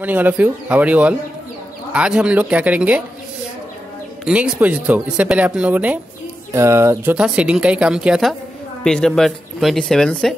Morning all of you how are you all आज हम लोग क्या करेंगे? नेक्स्ट पेज तो इससे पहले आप लोगों ने जो था सेडिंग का ही काम किया था पेज नंबर ट्वेंटी सेवन से,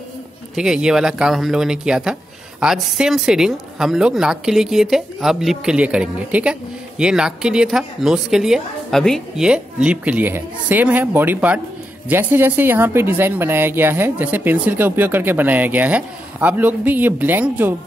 ठीक है, ये वाला काम हम लोगों ने किया था। आज सेम सेडिंग हम लोग नाक के लिए किए थे, अब लिप के लिए करेंगे, ठीक है? ये नाक के लिए था नोज़ के लिए, अभी ये लिप के लिए है। सेम है बॉडी पार्ट जैसे जैसे यहाँ पे डिज़ाइन बनाया गया है, जैसे पेंसिल का उपयोग करके बनाया गया है, आप लोग भी ये ब्लैंक जो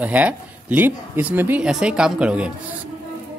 है लिप, इसमें भी ऐसा ही काम करोगे।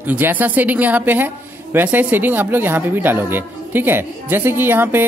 जैसा शेडिंग यहाँ पे है, वैसा ही शेडिंग आप लोग यहाँ पे भी डालोगे, ठीक है? जैसे कि यहाँ पे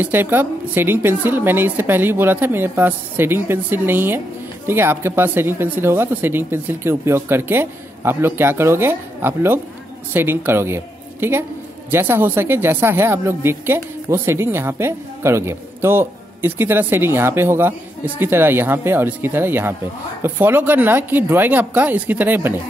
इस टाइप का शेडिंग पेंसिल मैंने इससे पहले ही बोला था, मेरे पास शेडिंग पेंसिल नहीं है, ठीक है? आपके पास शेडिंग पेंसिल होगा तो शेडिंग पेंसिल के उपयोग करके आप लोग क्या करोगे? आप लोग शेडिंग करोगे, ठीक है? जैसा हो सके, जैसा है आप लोग देख के वो शेडिंग यहाँ पे करोगे। तो इसकी तरह शेडिंग यहाँ पे होगा, इसकी तरह यहाँ पे और इसकी तरह यहाँ पे। तो फॉलो करना कि ड्राइंग आपका इसकी तरह बने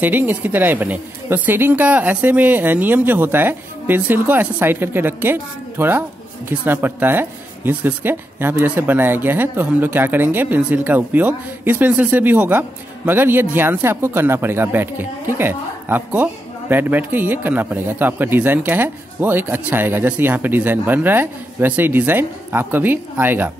शेडिंग इसकी तरह बने। तो शेडिंग का ऐसे में नियम जो होता है पेंसिल को ऐसे साइड करके रख के थोड़ा घिसना पड़ता है, घिस घिस के। यहाँ पे जैसे बनाया गया है तो हम लोग क्या करेंगे पेंसिल का उपयोग इस पेंसिल से भी होगा, मगर ये ध्यान से आपको करना पड़ेगा बैठ के, ठीक है? आपको बैठ बैठ के ये करना पड़ेगा। तो आपका डिज़ाइन क्या है? वो एक अच्छा आएगा। जैसे यहाँ पे डिज़ाइन बन रहा है, वैसे ही डिज़ाइन आपका भी आएगा।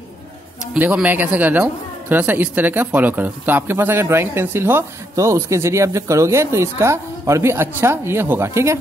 देखो, मैं कैसे कर रहा हूँ? थोड़ा सा इस तरह का फॉलो करो। तो आपके पास अगर ड्राइंग पेंसिल हो तो उसके ज़रिए आप जो करोगे तो इसका और भी अच्छा ये होगा। ठीक है?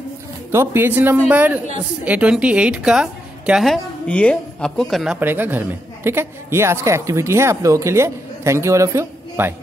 तो page number a twenty eight का क्या है? ये आपको करना पड़ेगा घर में। ठीक है? ये आज का एक्टिविटी है आप लोगों के लिए। Thank you all of you bye